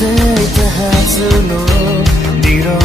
ていたはずの理論を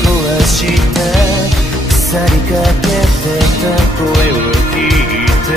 壊した腐りかけてた声を聞いて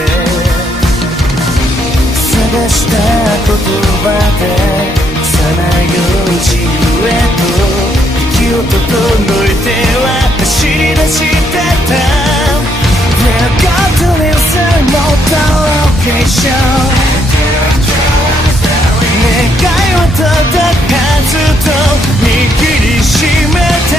探した言葉でさなよう自由へと息を整えて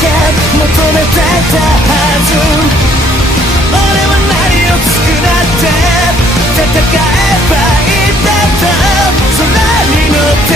け求めてたはず。俺は何を作って戦えばいいんだと。空に乗って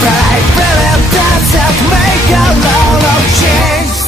Bright brilliant doesn't make a lot of change.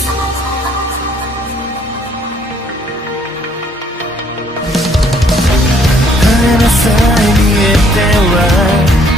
晴れなさえ見えては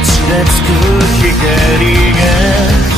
ちらつく光が。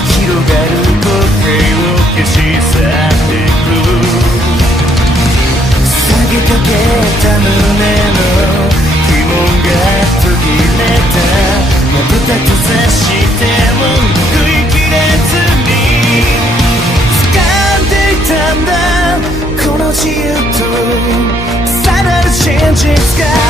る真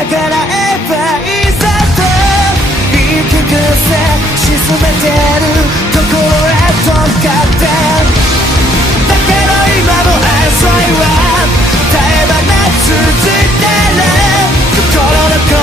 逆らえばいいさと言い聞かせ沈めてるとこへと向かってだけど今の争いは絶え間なく続いてる心の声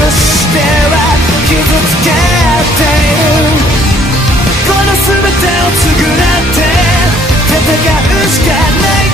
無視しては傷つけ合っているこの全てを償って戦うしかない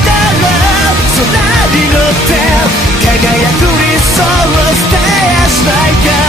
に乗って輝く理想をステやジないか